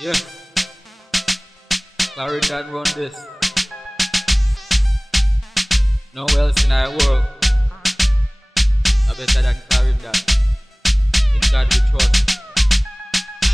Yeah. Clarendon run this. No else in our world. I better than Clarendon. In God we trust.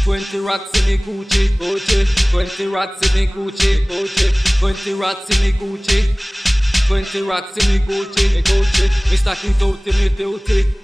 20 rocks in me Gucci, Gucci. 20 rocks in me Gucci, Gucci. 20 rocks in me Gucci. 20 rocks in me Gucci, Gucci. Me stacking out in me filthy.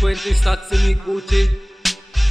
20 stacks in me Gucci.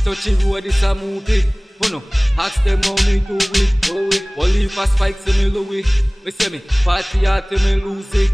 Touching road is a movie. Oh no, ask them how me do it, do it. Only for spikes in me Louis. Me say me, party till me lose it.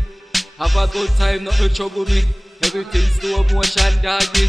Have a good time, not no trouble me. Everything slow motion, doggy.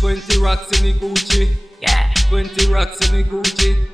20 rocks in me Gucci. Yeah. 20 rocks in me Gucci.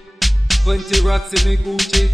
20 rocks in me Gucci.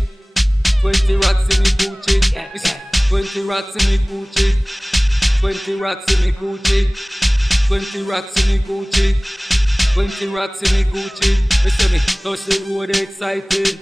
20 rocks in me Gucci. Yeah, yeah. 20 rocks in me Gucci. 20 rocks in me Gucci. 20 rocks in me Gucci. 20 rocks in me Gucci. Listen me, touch the road excited.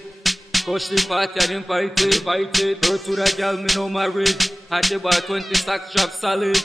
Push the party and invited, invited. Her to the girl, me no married. Had the bar 20 stacks drop solid.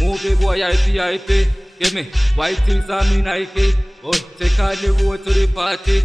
Movie boy, IP, IP. Give me white things on me Nike. Oh, take on the road to the party.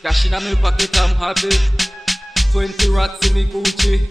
Cash in my pocket, I'm happy. 20 rocks in me Gucci.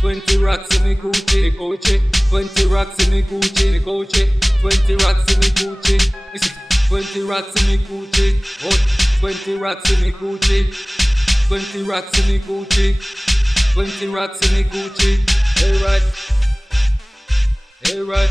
20 rocks in me Gucci, Gucci. 20 rocks in me Gucci, Gucci. 20 rocks in me Gucci. Listen, 20 rocks in me Gucci. Oh, 20 rocks in me Gucci. 20 rocks in me Gucci. 20 rocks in me Gucci. Hey, right. Hey, right.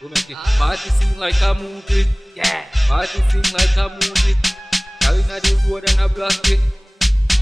We make it party seem like a movie. Yeah. Party seem like a movie. Carrying a the road and a it.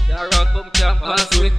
Yara come can't pass it.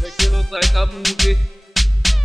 Make it look like a movie.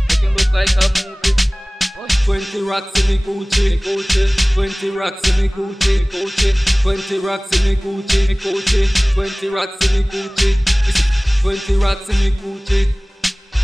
Make it look like a movie. 20 rocks in me Gucci, Gucci. 20 rocks in me Gucci, Gucci. 20 rocks in me Gucci, Gucci. 20 rocks in me Gucci. 20 rocks in me Gucci.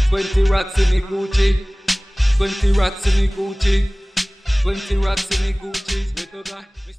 20 rocks in me Gucci. 20 rocks in me Gucci. 20 rocks in me Gucci.